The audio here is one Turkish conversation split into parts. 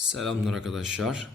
Selamlar arkadaşlar.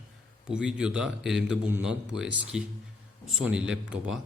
Bu videoda elimde bulunan bu eski Sony laptopa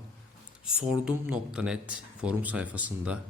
sordum.net forum sayfasında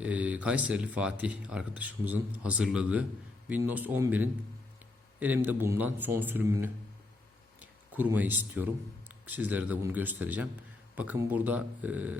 e, Kayserili Fatih arkadaşımızın hazırladığı Windows 11'in elimde bulunan son sürümünü kurmayı istiyorum. Sizlere de bunu göstereceğim. Bakın burada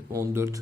e, 14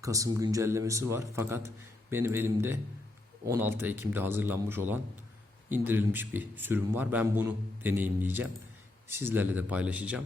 Kasım güncellemesi var. Fakat benim elimde 16 Ekim'de hazırlanmış olan indirilmiş bir sürüm var. Ben bunu deneyimleyeceğim. Sizlerle de paylaşacağım.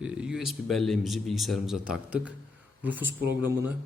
Ee, USB belleğimizi bilgisayarımıza taktık. Rufus programını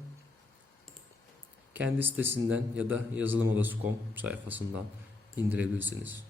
kendi sitesinden ya da yazılımodası.com sayfasından indirebilirsiniz.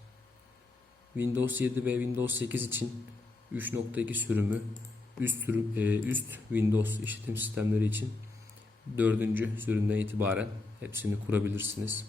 Windows 7 ve Windows 8 için 3.2 sürümü üst, e, üst Windows işletim sistemleri için 4. sürümden itibaren hepsini kurabilirsiniz.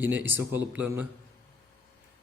Yine ISO kalıplarını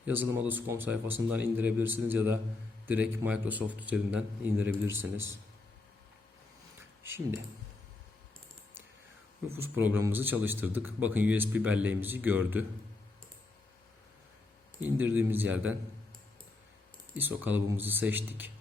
yazılımodası.com sayfasından indirebilirsiniz ya da direkt Microsoft üzerinden indirebilirsiniz. Şimdi Rufus programımızı çalıştırdık. Bakın USB belleğimizi gördü. İndirdiğimiz yerden ISO kalıbımızı seçtik.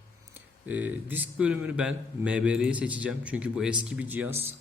Ee, disk bölümünü ben MBR'yi seçeceğim. Çünkü bu eski bir cihaz.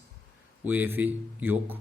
UEFI yok.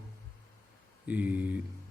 Ee,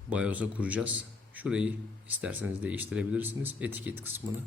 BIOS'a kuracağız. Şurayı isterseniz değiştirebilirsiniz. Etiket kısmını.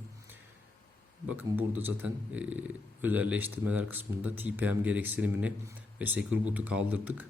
Bakın burada zaten e, özelleştirmeler kısmında TPM gereksinimini ve Secure Boot'u kaldırdık.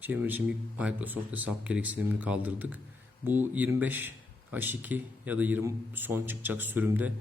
Çevrimiçi Microsoft hesap gereksinimini kaldırdık. Bu 25 H2 ya da 20 son çıkacak sürümde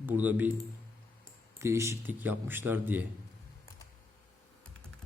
burada bir değişiklik yapmışlar diye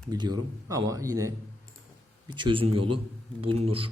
biliyorum. Ama yine bir çözüm yolu bulunur.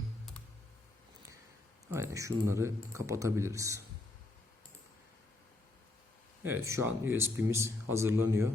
Aynen şunları kapatabiliriz. Evet şu an USB'miz hazırlanıyor.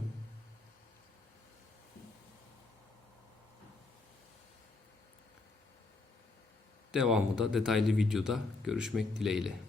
Devamı da detaylı videoda görüşmek dileğiyle.